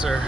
sir.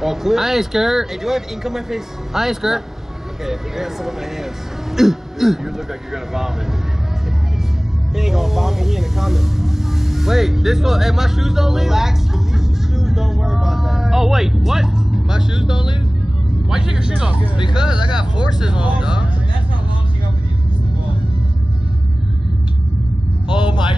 All clear? I ain't scared. Hey, do I have ink on my face? I ain't scared. Okay, I got some on my hands. You look like you're gonna vomit. He ain't gonna vomit, he in the comments. Wait, this one, hey, my shoes don't leave? Relax, release your shoes, don't worry about that. Oh wait, what? My shoes don't leave? Why'd you take your shoes off? Because I got forces on, dog.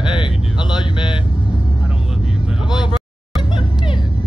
Chris, what Alright, hey, do? I love you, man. I don't love you, but Come on, bro.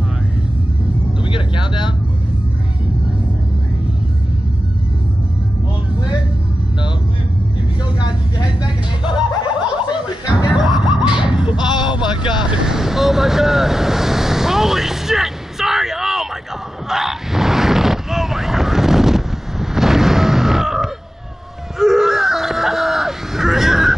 Alright. Do we get a countdown? All clear? No. Here we go, guys. Keep your heads back and hands up. So you wanna count down? Oh my god. Oh my god. Holy shit! Sorry! Oh my god! Ah. Oh my god!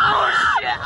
Oh shit!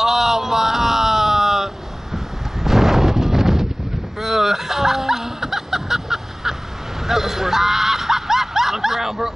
Oh my. Bro. That was worth it. Look around, bro.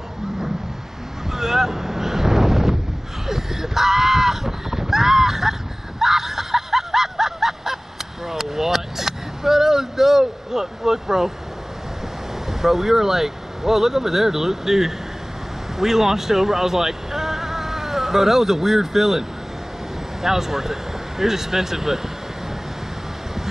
Bro, what? Bro, that was dope. Look, look, bro. Bro, we were like, whoa, look over there, Luke. Dude, we launched over. I was like, ah. Bro, that was a weird feeling. that was worth it. It was expensive, but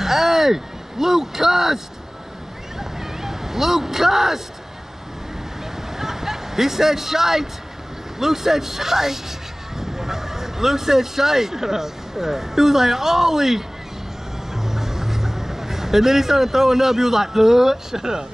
Hey, Luke cussed. Luke cussed. He said shite. Luke said shite. Luke said shite. He was like, Ollie. And then he started throwing up. He was like, uh. shut up.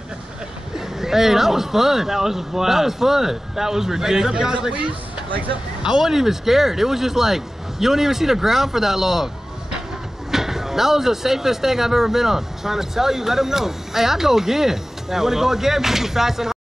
hey, that was fun. That was a That was fun. That was Legs up, ridiculous. guys, please. Legs up. I wasn't even scared. It was just like, you don't even see the ground for that long. That was the safest thing I've ever been on. Trying to tell you, let him know. Hey, I go again. You wanna go again? We can do fast and